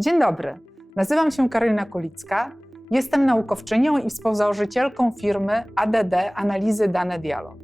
Dzień dobry, nazywam się Karolina Kulicka, jestem naukowczynią i współzałożycielką firmy ADD Analizy Dane Dialog.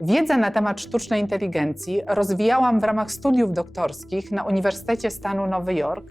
Wiedzę na temat sztucznej inteligencji rozwijałam w ramach studiów doktorskich na Uniwersytecie Stanu Nowy Jork,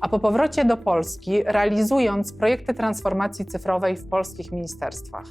a po powrocie do Polski realizując projekty transformacji cyfrowej w polskich ministerstwach.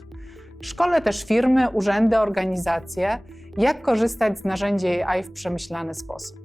Szkole też firmy, urzędy, organizacje, jak korzystać z narzędzi AI w przemyślany sposób.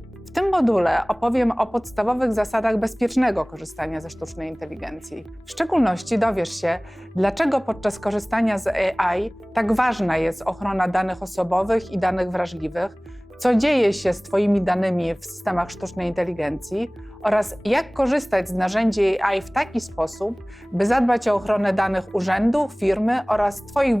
Tym module opowiem o podstawowych zasadach bezpiecznego korzystania ze sztucznej inteligencji. W szczególności dowiesz się, dlaczego podczas korzystania z AI tak ważna jest ochrona danych osobowych i danych wrażliwych, co dzieje się z Twoimi danymi w systemach sztucznej inteligencji oraz jak korzystać z narzędzi AI w taki sposób, by zadbać o ochronę danych urzędu, firmy oraz Twoich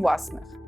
własnych.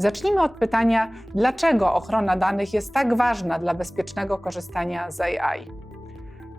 Zacznijmy od pytania, dlaczego ochrona danych jest tak ważna dla bezpiecznego korzystania z AI.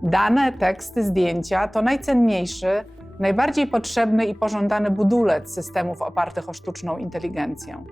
Dane, teksty, zdjęcia to najcenniejszy, najbardziej potrzebny i pożądany budulec systemów opartych o sztuczną inteligencję.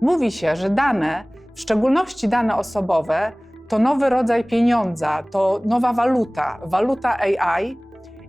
Mówi się, że dane, w szczególności dane osobowe, to nowy rodzaj pieniądza, to nowa waluta, waluta AI,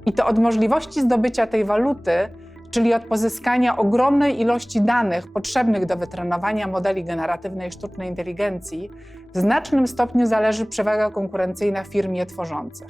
i to od możliwości zdobycia tej waluty czyli od pozyskania ogromnej ilości danych potrzebnych do wytrenowania modeli generatywnej sztucznej inteligencji, w znacznym stopniu zależy przewaga konkurencyjna firm je tworzących.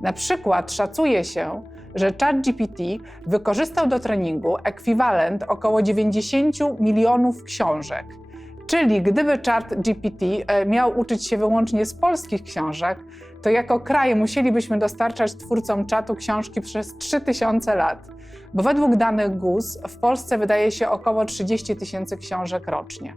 Na przykład szacuje się, że ChatGPT wykorzystał do treningu ekwiwalent około 90 milionów książek. Czyli gdyby ChatGPT e, miał uczyć się wyłącznie z polskich książek, to jako kraj musielibyśmy dostarczać twórcom czatu książki przez 3000 lat bo według danych GUS w Polsce wydaje się około 30 tysięcy książek rocznie.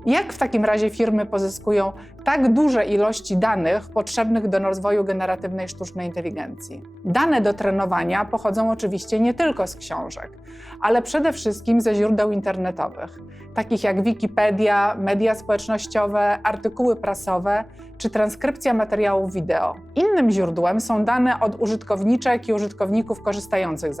Jak w takim razie firmy pozyskują tak duże ilości danych potrzebnych do rozwoju generatywnej sztucznej inteligencji? Dane do trenowania pochodzą oczywiście nie tylko z książek, ale przede wszystkim ze źródeł internetowych, takich jak Wikipedia, media społecznościowe, artykuły prasowe czy transkrypcja materiałów wideo. Innym źródłem są dane od użytkowniczek i użytkowników korzystających z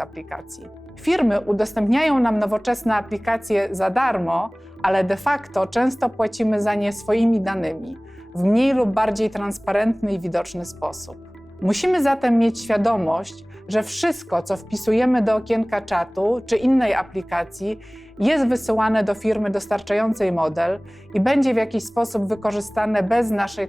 aplikacji. Firmy udostępniają nam nowoczesne aplikacje za darmo, ale de facto często płacimy za nie swoimi danymi w mniej lub bardziej transparentny i widoczny sposób. Musimy zatem mieć świadomość, że wszystko, co wpisujemy do okienka czatu czy innej aplikacji, jest wysyłane do firmy dostarczającej model i będzie w jakiś sposób wykorzystane bez naszej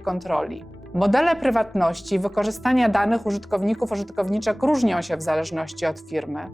kontroli. Modele prywatności wykorzystania danych użytkowników użytkowniczek różnią się w zależności od firmy,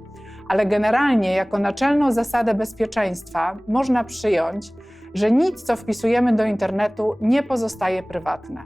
ale generalnie jako naczelną zasadę bezpieczeństwa można przyjąć, że nic, co wpisujemy do internetu, nie pozostaje prywatne.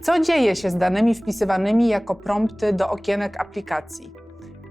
Co dzieje się z danymi wpisywanymi jako prompty do okienek aplikacji?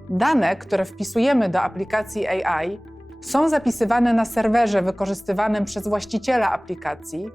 Dane, które wpisujemy do aplikacji AI, są zapisywane na serwerze wykorzystywanym przez właściciela aplikacji,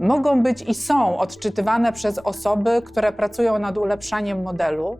mogą być i są odczytywane przez osoby, które pracują nad ulepszaniem modelu,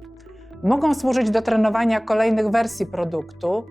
mogą służyć do trenowania kolejnych wersji produktu,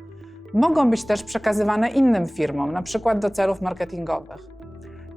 mogą być też przekazywane innym firmom, na przykład do celów marketingowych.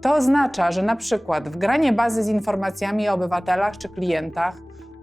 To oznacza, że na przykład wgranie bazy z informacjami o obywatelach czy klientach,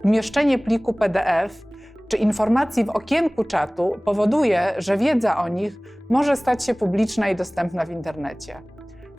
umieszczenie pliku PDF czy informacji w okienku czatu powoduje, że wiedza o nich może stać się publiczna i dostępna w internecie.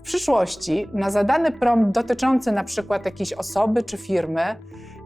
W przyszłości na zadany prompt dotyczący na przykład jakiejś osoby czy firmy,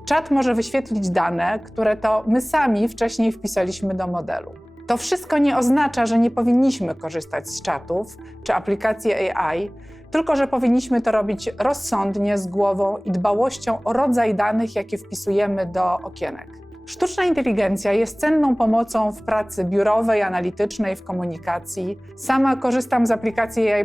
czat może wyświetlić dane, które to my sami wcześniej wpisaliśmy do modelu. To wszystko nie oznacza, że nie powinniśmy korzystać z czatów czy aplikacji AI, tylko że powinniśmy to robić rozsądnie, z głową i dbałością o rodzaj danych, jakie wpisujemy do okienek. Sztuczna inteligencja jest cenną pomocą w pracy biurowej, analitycznej, w komunikacji. Sama korzystam z aplikacji AI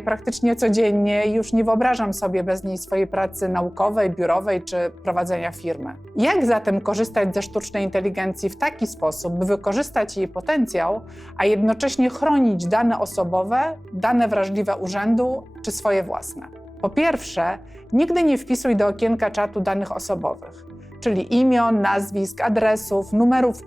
praktycznie codziennie i już nie wyobrażam sobie bez niej swojej pracy naukowej, biurowej czy prowadzenia firmy. Jak zatem korzystać ze sztucznej inteligencji w taki sposób, by wykorzystać jej potencjał, a jednocześnie chronić dane osobowe, dane wrażliwe urzędu czy swoje własne? Po pierwsze, nigdy nie wpisuj do okienka czatu danych osobowych czyli imion, nazwisk, adresów, numerów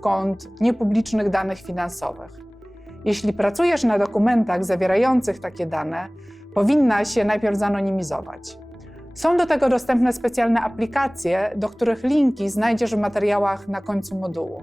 kont, niepublicznych danych finansowych. Jeśli pracujesz na dokumentach zawierających takie dane, powinnaś je najpierw zanonimizować. Są do tego dostępne specjalne aplikacje, do których linki znajdziesz w materiałach na końcu modułu.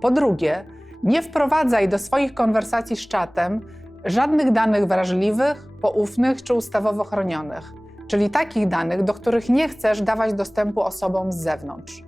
Po drugie, nie wprowadzaj do swoich konwersacji z czatem żadnych danych wrażliwych, poufnych czy ustawowo chronionych, czyli takich danych, do których nie chcesz dawać dostępu osobom z zewnątrz.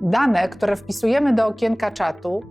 Dane, które wpisujemy do okienka czatu,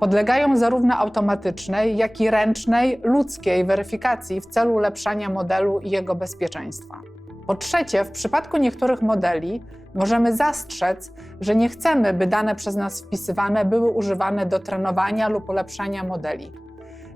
podlegają zarówno automatycznej, jak i ręcznej, ludzkiej weryfikacji w celu ulepszania modelu i jego bezpieczeństwa. Po trzecie, w przypadku niektórych modeli możemy zastrzec, że nie chcemy, by dane przez nas wpisywane były używane do trenowania lub ulepszania modeli.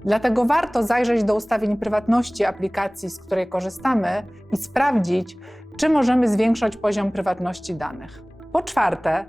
Dlatego warto zajrzeć do ustawień prywatności aplikacji, z której korzystamy i sprawdzić, czy możemy zwiększać poziom prywatności danych. Po czwarte,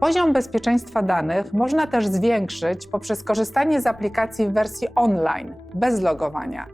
poziom bezpieczeństwa danych można też zwiększyć poprzez korzystanie z aplikacji w wersji online, bez logowania.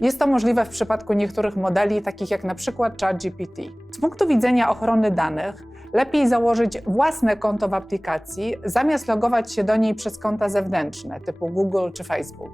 Jest to możliwe w przypadku niektórych modeli, takich jak na przykład ChatGPT. Z punktu widzenia ochrony danych, lepiej założyć własne konto w aplikacji, zamiast logować się do niej przez konta zewnętrzne typu Google czy Facebook.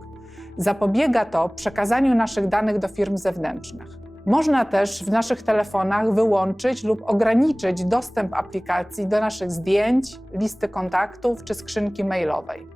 Zapobiega to przekazaniu naszych danych do firm zewnętrznych. Można też w naszych telefonach wyłączyć lub ograniczyć dostęp aplikacji do naszych zdjęć, listy kontaktów czy skrzynki mailowej.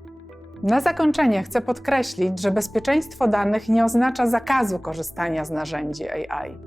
Na zakończenie chcę podkreślić, że bezpieczeństwo danych nie oznacza zakazu korzystania z narzędzi AI.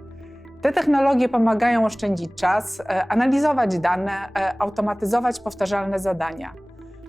Te technologie pomagają oszczędzić czas, e, analizować dane, e, automatyzować powtarzalne zadania.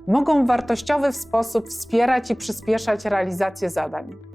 Mogą w wartościowy sposób wspierać i przyspieszać realizację zadań.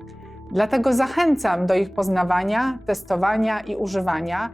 Dlatego zachęcam do ich poznawania, testowania i używania,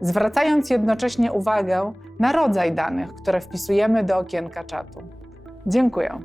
zwracając jednocześnie uwagę na rodzaj danych, które wpisujemy do okienka czatu. Dziękuję.